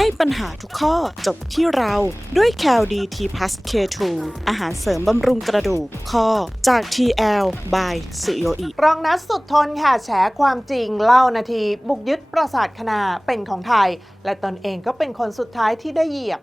ให้ปัญหาทุกข้อจบที่เราด้วย c a l d t plus K2 อาหารเสริมบำรุงกระดูกข้อจาก TL by สุโยอิรองนัดสุดทนค่ะแฉความจริงเล่านาที บุกยึดปราสาทคณาเป็นของไทย และตนเองก็เป็นคนสุดท้ายที่ได้เหยียบ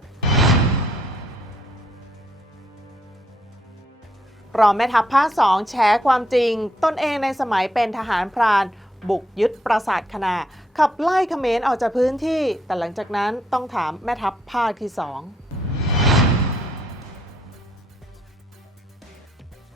รองแม่ทัพภาคสองแฉความจริง ตนเองในสมัยเป็นทหารพราน บุกยึดปราสาทคณา ขับไล่เขมรออกจากพื้นที่ แต่หลังจากนั้นต้องถามแม่ทัพภาคที่สอง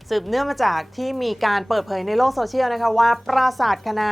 สืบเนื่องมาจากที่มีการเปิดเผยในโลกโซเชียลนะคะว่าปราสาทคณา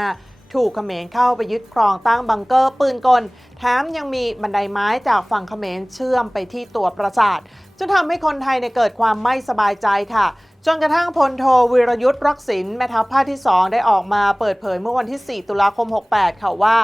ถูกเขมรเข้าไปยึดครองตั้งบังเกอร์ปืนกล แถมยังมีบันไดไม้จากฝั่งเขมรเชื่อมไปที่ตัวปราสาทจนทำให้คนไทยเนี่ยเกิดความไม่สบายใจค่ะ จนกระทั่งพลโทวีรยุทธ์รักษินแม่ทัพภาคที่ 2 ได้ออกมาเปิดเผยเมื่อวันที่ 4 ตุลาคม 68 ค่ะว่า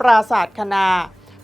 ปราสาทคณา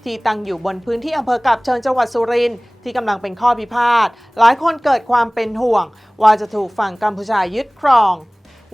ที่ตั้งอยู่บนพื้นที่อำเภอกับเชิงจังหวัดสุรินทร์ที่กำลังเป็นข้อพิพาทหลายคนเกิดความเป็นห่วง ว่าจะถูกฝั่งกัมพูชายึดครอง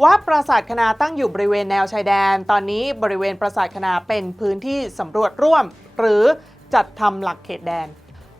ว่าปราสาทคณาตั้งอยู่บริเวณแนวชายแดน ตอนนี้บริเวณปราสาทคณาเป็นพื้นที่สำรวจร่วม หรือจัดทำหลักเขตแดน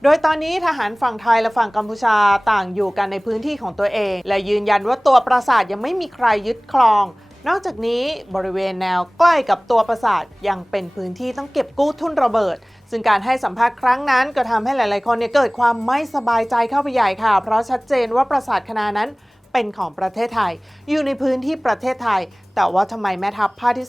โดยตอนนี้ทหารฝั่งไทยและฝั่งกัมพูชาต่างอยู่กันในพื้นที่ของตัวเอง และยืนยันว่าตัวปราสาทยังไม่มีใครยึดครอง นอกจากนี้บริเวณแนวใกล้กับตัวปราสาทยังเป็นพื้นที่ต้องเก็บกู้ทุ่นระเบิด ซึ่งการให้สัมภาษณ์ครั้งนั้นก็ทำให้หลาย ๆ คนเนี่ยเกิดความไม่สบายใจเข้าไปใหญ่ค่ะ เพราะชัดเจนว่าปราสาทคณานั้น เป็นของประเทศไทย อยู่ในพื้นที่ประเทศไทย แต่ว่าทำไมแม่ทัพภาคที่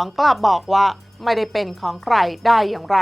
2 กลับบอกว่าไม่ได้เป็นของใครได้อย่างไร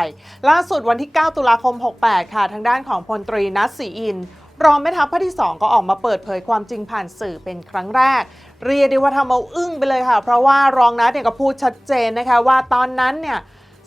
ล่าสุดวันที่ 9 ตุลาคม 68 ค่ะ ทางด้านของพลตรีนัทศรีอินทร์รองแม่ทัพภาคที่ 2 ก็ออกมาเปิดเผยความจริงผ่านสื่อเป็นครั้งแรก เรียกได้ว่าทำเอาอึ้งไปเลยค่ะ เพราะว่ารองนัทเนี่ยก็พูดชัดเจนนะคะว่าตอนนั้นเนี่ย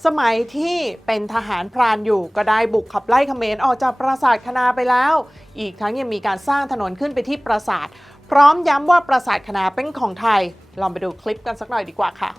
สมัยที่เป็นทหารพรานอยู่ก็ได้บุกขับไล่เขมรออกจากปราสาทคณาไปแล้ว อีกทั้งยังมีการสร้างถนนขึ้นไปที่ปราสาท พร้อมย้ำว่าปราสาทคณาเป็นของไทย ลองไปดูคลิปกันสักหน่อยดีกว่าค่ะ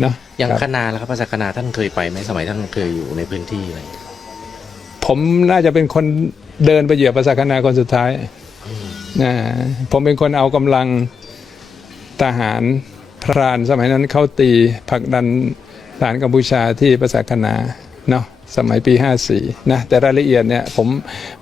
เนาะอย่างครับคณาแล้วครับภาษาคณาท่านเคยไปไหมสมัยท่านเคยอยู่ในพื้นที่อะไรอย่างเงี้ยผมน่าจะเป็นคนเดินไปเหยียบภาษาคณาคนสุดท้ายนะผมเป็นคนเอากำลังทหารพรานสมัยนั้นเข้าตีผลักดัน ทหารกัมพูชาที่ภาษาคณาเนาะสมัยปี 54 นะแต่รายละเอียดเนี่ยผม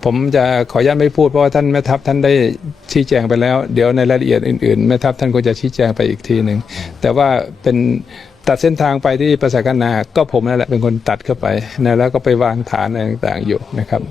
ผมจะขออนุญาตไม่พูดเพราะว่าท่านแม่ทัพท่านได้ชี้แจงไปแล้ว เดี๋ยวในรายละเอียดอื่นๆแม่ทัพท่านก็จะชี้แจงไปอีกทีหนึ่งแต่ว่าเป็นตัดเส้นทางไปที่ภาษาคณาก็ผมนั่นแหละเป็นคนตัดเข้าไปนะแล้วก็ไปวางฐานอะไรต่างๆอยู่นะครับ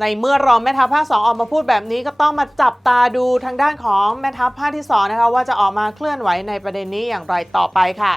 ในเมื่อรองแม่ทัพภาคสองออกมาพูดแบบนี้ก็ต้องมาจับตาดูทางด้านของแม่ทัพภาคที่สองนะคะว่าจะออกมาเคลื่อนไหวในประเด็นนี้อย่างไรต่อไปค่ะ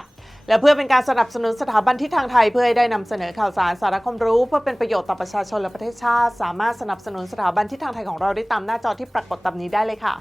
และเพื่อเป็นการสนับสนุนสถาบันทิศทางไทยเพื่อให้ได้นำเสนอข่าวสารสาระความรู้เพื่อเป็นประโยชน์ต่อประชาชนและประเทศชาติ สามารถสนับสนุนสถาบันทิศทางไทยของเราได้ตามหน้าจอที่ปรากฏตามนี้ได้เลยค่ะ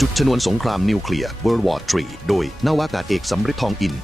จุดชนวนสงครามนิวเคลียร์ World War 3โดยนาวากาศเอกสำริดทองอิน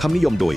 คำนิยมโดย